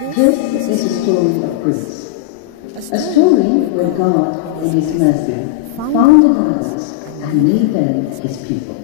This is a story of grace. A story where God, in His mercy, found others and made them His people.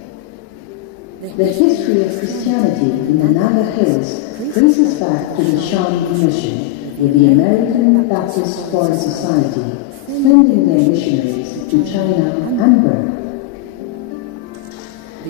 The history of Christianity in the Naga Hills traces back to the Shan Mission, with the American Baptist Foreign Society sending their missionaries to China and Burma.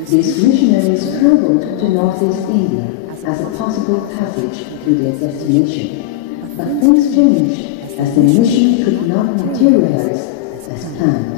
These missionaries traveled to northeast India as a possible passage to their destination, but things changed as the mission could not materialize as planned.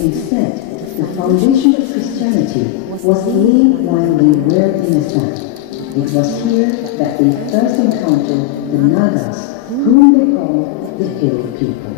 Instead, the foundation of Christianity was laid while they were in Assam. It was here that they first encountered the Nagas, whom they called the Hill People.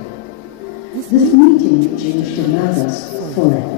This meeting changed the Nagas forever.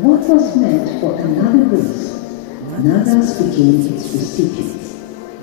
What was meant for another race, Nagas became its recipients.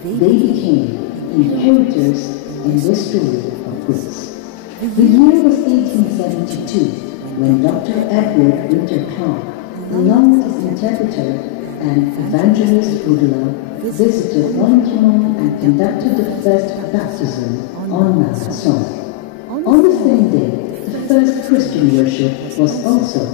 They became inheritors in the story of grace. The year was 1872 when Dr. Edward Winter Clark, along with his interpreter and evangelist Godhula, visited Wellington and conducted the first baptism on Naga soil. On the same day, the first Christian worship was also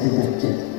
conducted.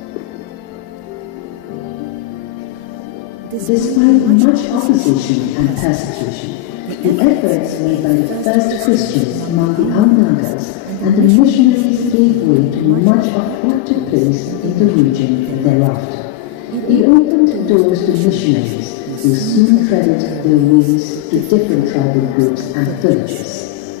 Despite much opposition and persecution, the efforts made by the first Christians among the Ao Nagas and the missionaries gave way to much of what took place in the region thereafter. It opened doors to missionaries who soon treaded their ways to different tribal groups and villages.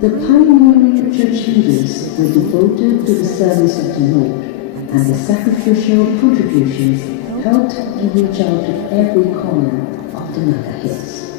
The pioneering church leaders were devoted to the service of the Lord, and the sacrificial contributions helped to reach out to every corner of the Naga Hills.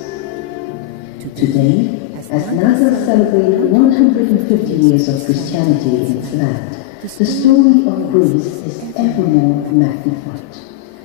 Today, as Naga celebrate 150 years of Christianity in its land, the story of grace is ever more magnified.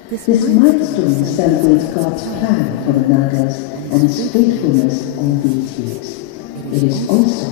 This milestone celebrates God's plan for the Nagas and His faithfulness all these years. It is also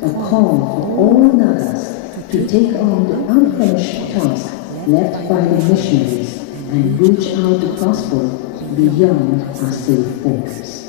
a call for all Nagas to take on the unfinished task left by the missionaries and reach out the gospel beyond our safe borders.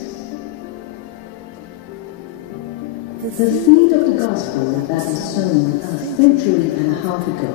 The seed of the gospel that was sown a century and a half ago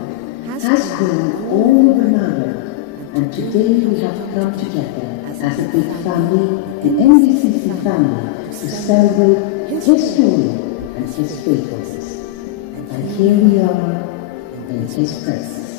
has grown all over Naga, and today we have come together as a big family, the NBCC family, to celebrate His story and His faithfulness. And here we are in His presence.